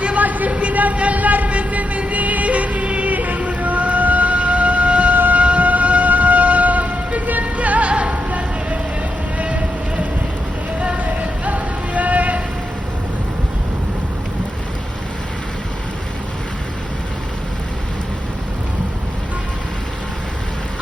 Başlı giden eller birbirimizi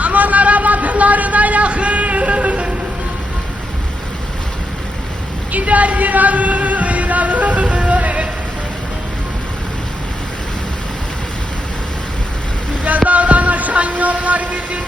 Aman arabalarına yakın. Gider bir ağır Onlar bizim